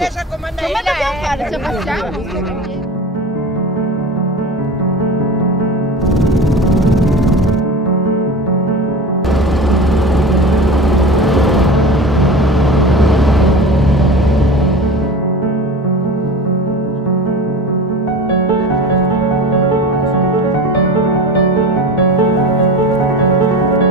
Deixa come lei. é. dobbiamo? Eu é